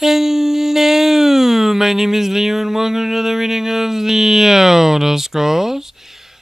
Hello, my name is Leo and welcome to the reading of the Elder Scrolls.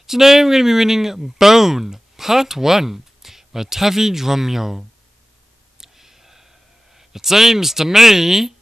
Today I'm going to be reading Bone, Part 1 by Tavi Dromio. It seems to me,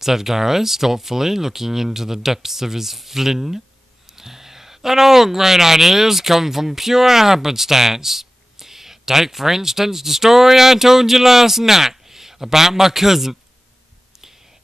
said Garrus thoughtfully, looking into the depths of his flin, that all great ideas come from pure happenstance. Take, for instance, the story I told you last night about my cousin.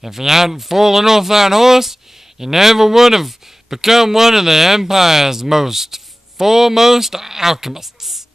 If he hadn't fallen off that horse, he never would have become one of the Empire's most foremost alchemists.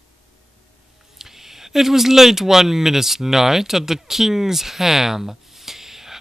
It was late one midnight night at the King's Ham,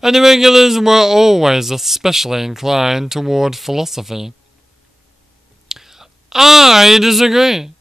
and the regulars were always especially inclined toward philosophy. I disagree,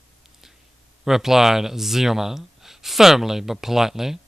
replied Zioma, firmly but politely.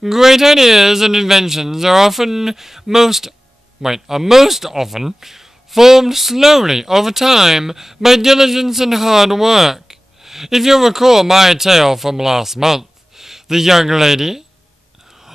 Great ideas and inventions are often most wait, are most often formed slowly over time by diligence and hard work. If you recall my tale from last month, the young lady,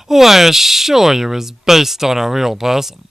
who I assure you is based on a real person,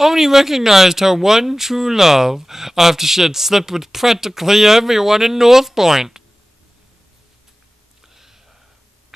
only recognized her one true love after she had slept with practically everyone in Northpoint.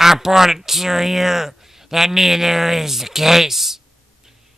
I brought it to you that neither is the case,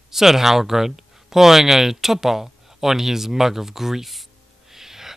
said Hagrid, pouring a tupper on his mug of greef.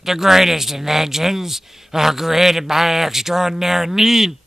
The greatest inventions are created by extraordinary need.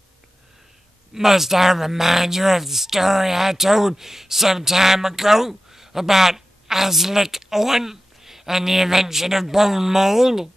Must I remind you of the story I told some time ago about Aslick Owen and the invention of bone mold?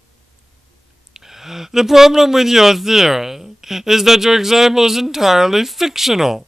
The problem with your theory is that your example is entirely fictional,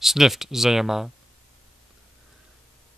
sniffed Zayama.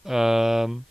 Um,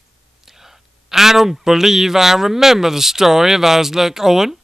I don't believe I remember the story of Aslick Owen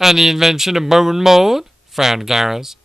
and the invention of bone mold, frowned Garrus.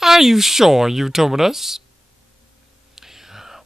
Are you sure you told us?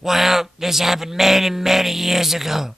Well, this happened many, many years ago,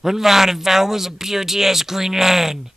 when Vvardenfell was a beauteous green land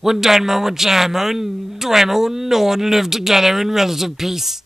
when Dunmer, Windjammer, and Dwemer and Nord lived together in relative peace.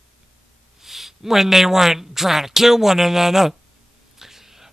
When they weren't trying to kill one another.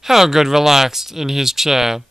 Hagrid relaxed in his chair,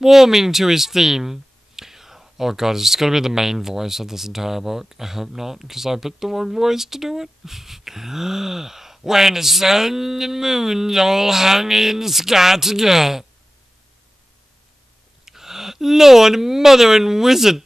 warming to his theme. Oh god, is this going to be the main voice of this entire book? I hope not, because I picked the wrong voice to do it. when the sun and moon all hung in the sky together. Lord, Mother, and Wizard,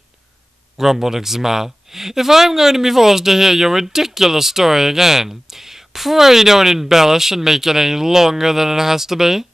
grumbled Ixma. If I'm going to be forced to hear your ridiculous story again, pray don't embellish and make it any longer than it has to be.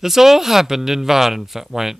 This all happened in Vvardenfell. Wait.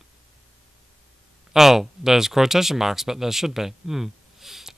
Oh, there's quotation marks, but there should be. Hmm.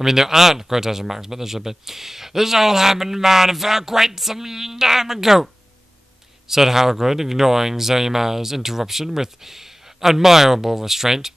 I mean, there aren't quotation marks, but there should be. This all happened in Vvardenfell quite some time ago, said Hagrid, ignoring Zayimar's interruption with admirable restraint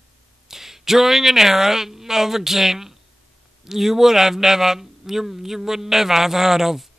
during an era of a king you would have never you you would never have heard of.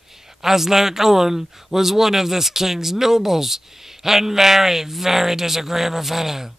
as Aslick Owen was one of this king's nobles, and very, very disagreeable fellow.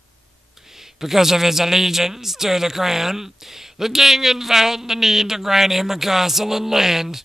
Because of his allegiance to the crown, the king had felt the need to grant him a castle and land.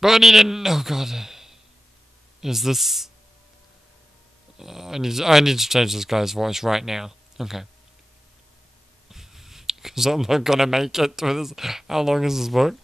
But he didn't. Oh God, is this? I need. I need to change this guy's voice right now. Okay because I'm not gonna make it through this. How long is this book?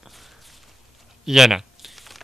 Yeah, no.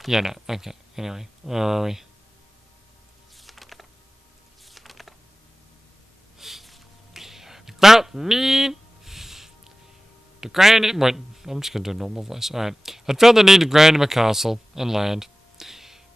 Yeah, no. Okay. Anyway, where are we? About me to grant him. Wait, I'm just gonna do a normal voice. All right. I felt the need to grant him a castle and land,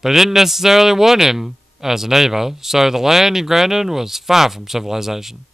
but I didn't necessarily want him as a neighbor. So the land he granted was far from civilization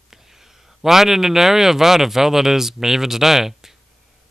right in an area of Vvardenfell that is, even today,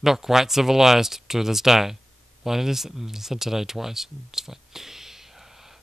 not quite civilized to this day. Why it is said today twice. It's fine.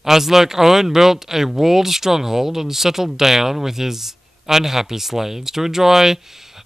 Aslick Owen built a walled stronghold and settled down with his unhappy slaves to enjoy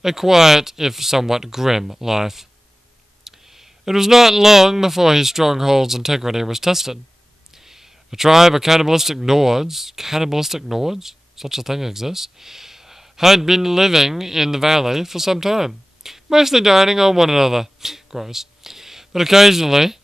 a quiet, if somewhat grim, life. It was not long before his stronghold's integrity was tested. A tribe of cannibalistic Nords, cannibalistic Nords, such a thing exists, had been living in the valley for some time, mostly dining on one another. Gross. But occasionally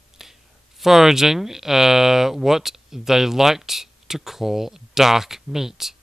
foraging uh, what they liked to call dark meat.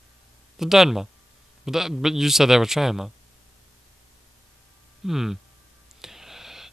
The Dunmer. But, that, but you said they were Chimer. Hmm.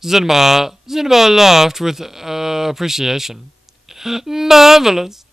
Zinma, Zinma laughed with uh, appreciation. Marvelous!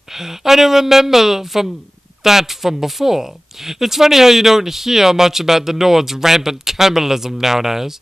I don't remember from that from before. It's funny how you don't hear much about the Nord's rampant cannibalism nowadays.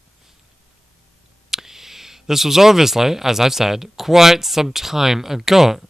This was obviously, as I've said, quite some time ago,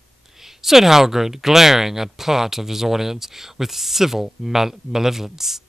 said Hagrid, glaring at part of his audience with civil mal- malevolence.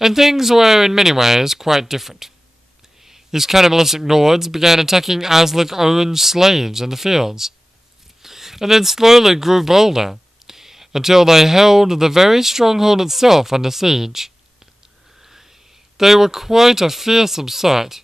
And things were in many ways quite different. These cannibalistic Nords began attacking Aslic Owen's slaves in the fields, and then slowly grew bolder, until they held the very stronghold itself under siege. They were quite a fearsome sight.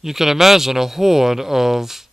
You can imagine a horde of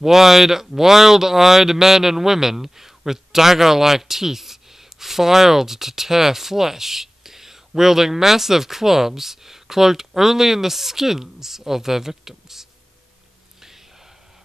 wide, wild-eyed men and women with dagger-like teeth, filed to tear flesh, wielding massive clubs cloaked only in the skins of their victims.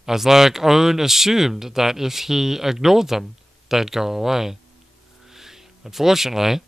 Aslic Owen assumed that if he ignored them, they'd go away. Unfortunately,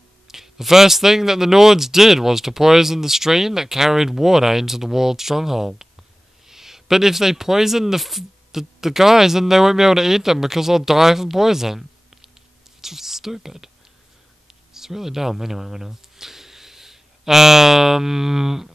the first thing that the Nords did was to poison the stream that carried water into the walled stronghold. But if they poison the, f- the, the guys, then they won't be able to eat them because they'll die from poison. It's stupid. It's really dumb, anyway, whatever. Um,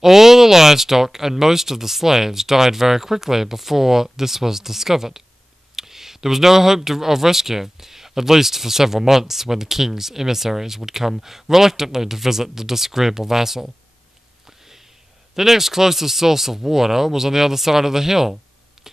all the livestock and most of the slaves died very quickly before this was discovered. There was no hope to, of rescue, at least for several months when the king's emissaries would come reluctantly to visit the disagreeable vassal. The next closest source of water was on the other side of the hill,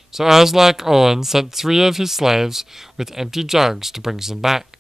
so Aslic Owen sent three of his slaves with empty jugs to bring some back.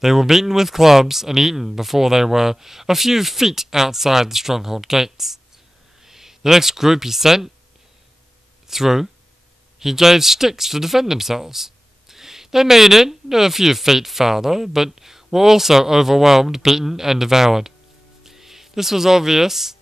They were beaten with clubs and eaten before they were a few feet outside the stronghold gates. The next group he sent through, he gave sticks to defend themselves. They made it a few feet farther, but were also overwhelmed, beaten, and devoured. This was obvious,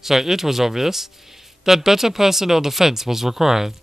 sorry, it was obvious, that better personnel defense was required.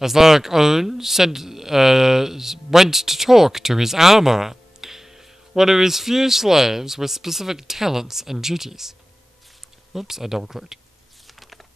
Aslic Owen said, uh, went to talk to his armourer, one of his few slaves with specific talents and duties. Oops, I double clicked.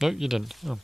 No, you didn't. Oh.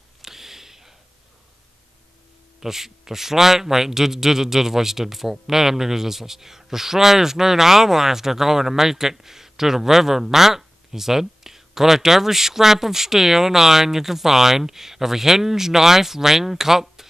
The, the slave, wait, do, do, the, do the voice you did before. No, I'm to do this voice. The slaves need armor if they're going to make it to the river and back, he said. Collect every scrap of steel and iron you can find, every hinge, knife, ring, cup,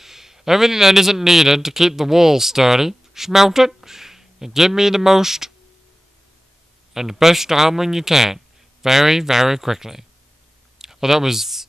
everything that isn't needed to keep the walls sturdy. Smelt it, and give me the most and the best armor you can, very, very quickly. Well, that was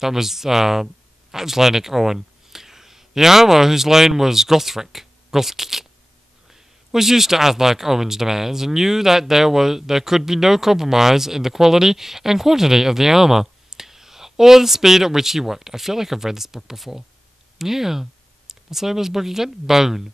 that was uh, Aslic Owen. The armor whose name was Gothric, Gothric, was used to Aslic Owen's demands and knew that there was there could be no compromise in the quality and quantity of the armor, or the speed at which he worked. I feel like I've read this book before. Yeah. What's the name of this book again? Bone.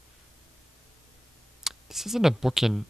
This isn't a book in.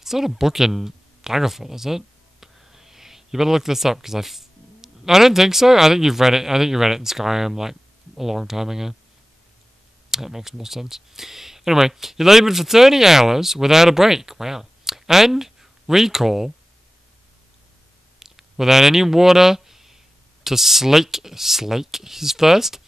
It's not a book in Daggerfall, is it? You better look this up because I. I don't think so. I think you've read it. I think you read it in Skyrim like a long time ago. That makes more sense. Anyway, he labored for 30 hours without a break. Wow. And recall without any water to slake slake his thirst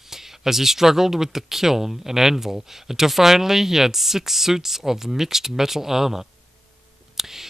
as he struggled with the kiln and anvil until finally he had six suits of mixed metal armor.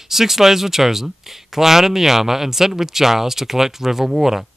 Six slaves were chosen, clad in the armor, and sent with jars to collect river water.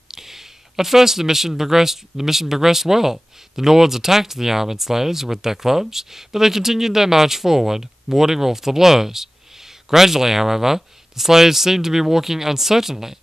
At first, the mission progressed. The mission progressed well. The Nords attacked the armored slaves with their clubs, but they continued their march forward, warding off the blows. Gradually, however, the slaves seemed to be walking uncertainly,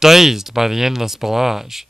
dazed by the endless barrage.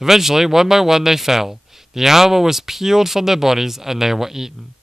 Eventually, one by one, they fell. The armor was peeled from their bodies, and they were eaten.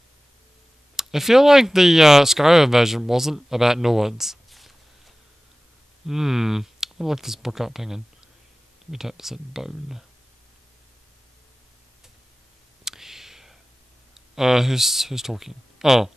I feel like the uh, Skyrim version wasn't about Nords. Hmm. I'll look this book up. Hang on. Let me type this in. Bone. Uh, who's who's talking? Oh,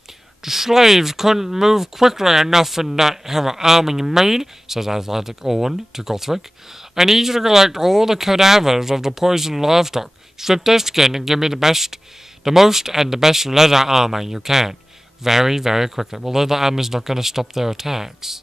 The slaves couldn't move quickly enough in that heavy army you made, says Aslic Owen to Gothric. I need you to collect all the cadavers of the poisoned livestock, strip their skin, and give me the best, the most and the best leather armor you can. Very, very quickly. Well, leather armor's not going to stop their attacks.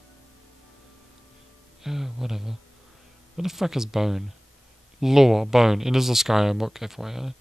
Oh, whatever. What the fuck is bone? Lore, bone. It is a Skyrim book, FYI.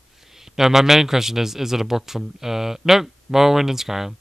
Now, my main question is, is it a book from, uh, no, Morrowind and Skyrim.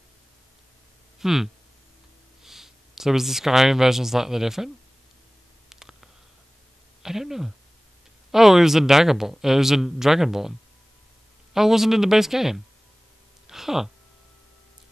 Hmm. So was the Skyrim version slightly different? I don't know. Oh, it was in Daggerborn. It was in Dragonborn. Oh, it wasn't in the base game. Huh.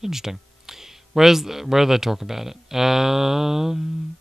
Interesting. Where's the, where do they talk about it? Um.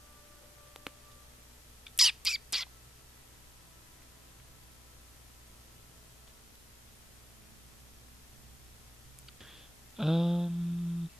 Um.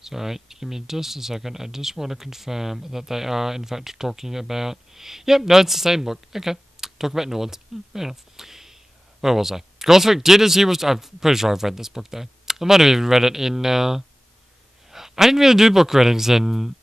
Sorry, give me just a second. I just want to confirm that they are, in fact, talking about. Yep, no, it's the same book. Okay. Talk about Nords. Hmm, fair enough. Where was I? Gothric did as he was. I'm pretty sure I've read this book, though. I might have even read it in. Uh, I didn't really do book readings in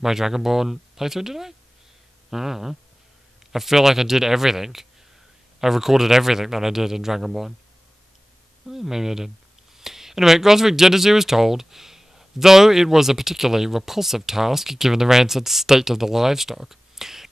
my Dragonborn playthrough, did I? I don't know. I feel like I did everything. I recorded everything that I did in Dragonborn. Maybe I did. Anyway, Gothric did as he was told, though it was a particularly repulsive task given the rancid state of the livestock.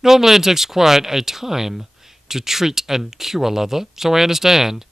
Normally it takes quite a time to treat and cure leather, so I understand.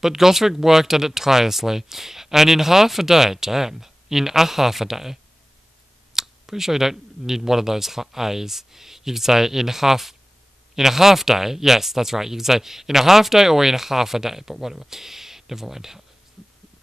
But Gothric worked at it tirelessly, and in half a day, damn, in a half a day. Pretty sure you don't need one of those A's. You can say in half, in a half day. Yes, that's right. You can say in a half day or in a half a day, but whatever. Never mind.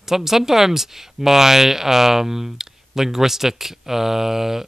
Some, sometimes my um, linguistic uh,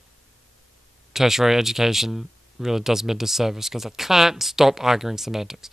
tertiary education really does me a disservice because I can't stop arguing semantics.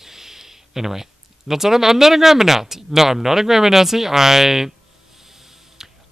Anyway. That's I'm, I'm not a grammar Nazi. No, I'm not a grammar Nazi. I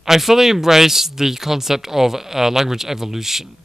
I fully embrace the concept of uh, language evolution.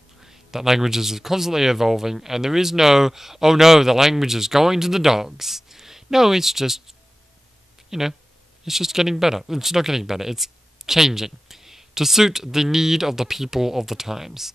That language is constantly evolving, and there is no, oh no, the language is going to the dogs. No, it's just, you know, it's just getting better. It's not getting better, it's changing to suit the need of the people of the times.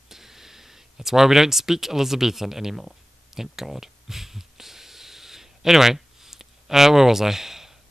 That's why we don't speak Elizabethan anymore. Thank God. anyway, uh, where was I?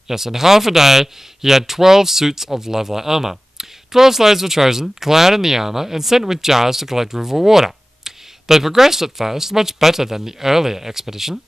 Yes, in half a day, he had twelve suits of leather armor. Twelve slaves were chosen, clad in the armor, and sent with jars to collect river water. They progressed at first much better than the earlier expedition.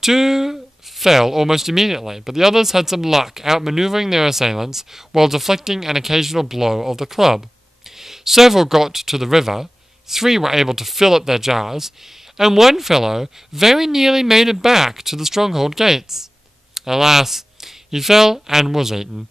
Two fell almost immediately, but the others had some luck outmaneuvering their assailants while deflecting an occasional blow of the club. Several got to the river, three were able to fill up their jars, and one fellow very nearly made it back to the stronghold gates. Alas, he fell and was eaten.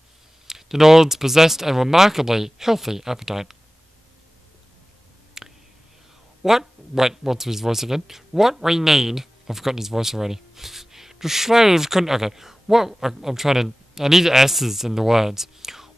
The Nords possessed a remarkably healthy appetite. What? Wait, what's his voice again? What we need. I've forgotten his voice already. The slaves couldn't. Okay. What? I'm trying to. I need S's in the words.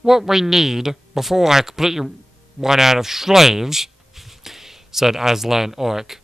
What we need before I completely run out of slaves, said Aslan Oric.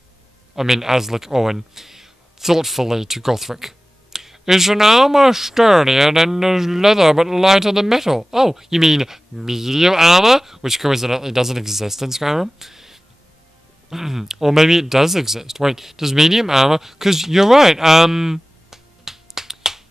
I mean, Aslic Owen, thoughtfully to Gothric. Is an armor sturdier than the leather but lighter than metal? Oh, you mean medium armor? Which coincidentally doesn't exist in Skyrim? or maybe it does exist. Wait, does medium armor? Because you're right, um...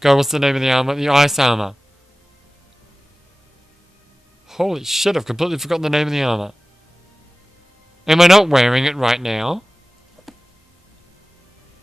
God, what's the name of the armor? The ice armor. Holy shit, I've completely forgotten the name of the armor. Am I not wearing it right now?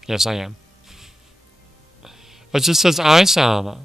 Yes, I am. It just says ice armor.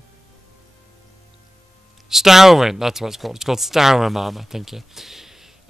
Stahlrim, that's what it's called. It's called Stahlrim armor, thank you.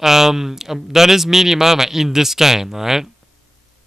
Um, um, that is medium armor in this game, right?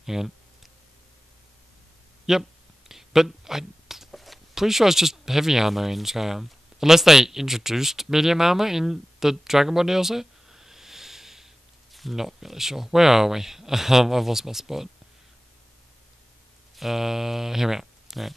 Yep, but I'm pretty sure it's just heavy armor in Skyrim. Unless they introduced medium armor in the Dragonborn DLC. Not really sure. Where are we? Um, I've lost my spot. Uh, here we are. Right.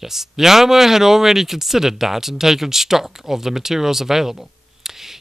Yes, the armor had already considered that and taken stock of the materials available.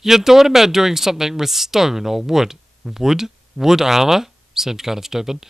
He had thought about doing something with stone or wood. Wood? Wood armor? Seems kind of stupid.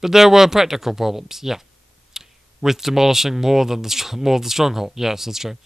But there were practical problems, yeah. With demolishing more than the more of the stronghold. Yes, that's true.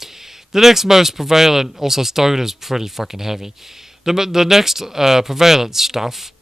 The next most prevalent, also stone is pretty fucking heavy. The, the next uh, prevalent stuff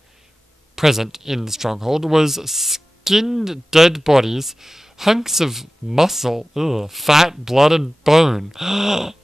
present in the stronghold was skinned dead bodies, hunks of muscle, ugh, fat, blood, and bone.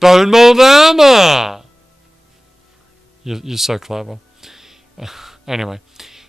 bone mold armor! You're, you're so clever. anyway,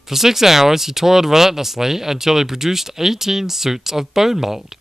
for six hours he toiled relentlessly until he produced 18 suits of bone mold,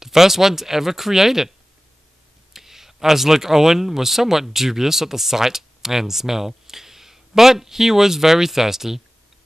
the first ones ever created. Aslik Owen was somewhat dubious at the sight and smell, but he was very thirsty.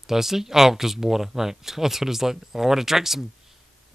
Thirsty? Oh, because water, right. I thought it was like, I want to drink some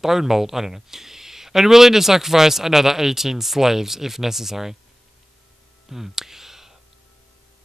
bone mold. I don't know. And willing to sacrifice another 18 slaves if necessary. Hmm.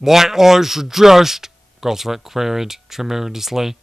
Might I suggest, Gothric queried tremulously,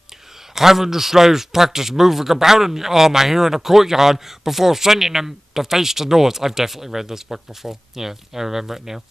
having the slaves practice moving about in the armor here in the courtyard before sending them to face the north. I've definitely read this book before. Yeah, I remember it now.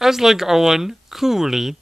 Aslik Owen coolly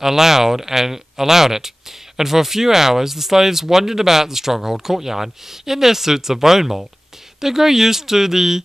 allowed and allowed it, and for a few hours the slaves wandered about the stronghold courtyard in their suits of bone mold. They grew used to the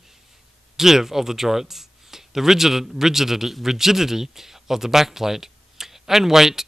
give of the joints, the rigid, rigidity, rigidity of the backplate, and weight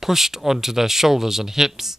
pushed onto their shoulders and hips.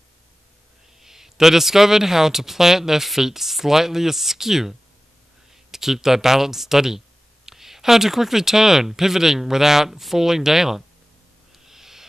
They discovered how to plant their feet slightly askew to keep their balance steady, how to quickly turn, pivoting without falling down,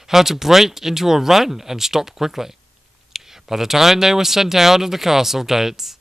how to break into a run and stop quickly. By the time they were sent out of the castle gates,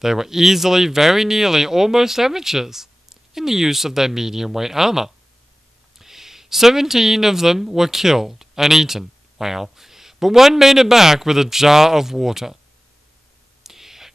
they were easily, very nearly, almost amateurs in the use of their medium weight armor. Seventeen of them were killed and eaten, well, but one made it back with a jar of water.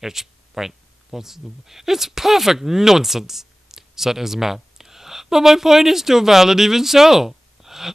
It's wait, what's the, it's perfect nonsense, said Ismail. But my point is still valid even so.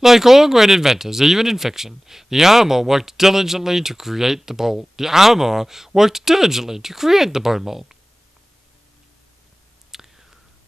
Like all great inventors, even in fiction, the armor worked diligently to create the bowl. The armorer worked diligently to create the bone mold.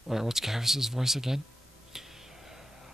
What's Garrus's voice again?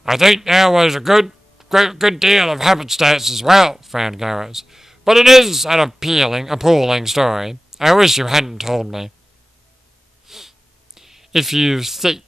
I think there was a good great good deal of happenstance as well, frowned Garrus. But it is an appealing, appalling story. I wish you hadn't told me. If you think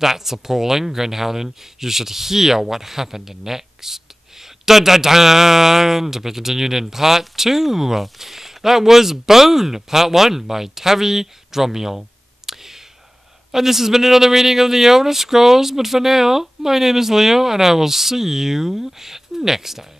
that's appalling, grinned Howland, you should hear what happened next. Dun dun dun! To be continued in part two. That was Bone, part one, by Tavi Dromio. And this has been another reading of the Elder Scrolls, but for now, my name is Leo, and I will see you next time.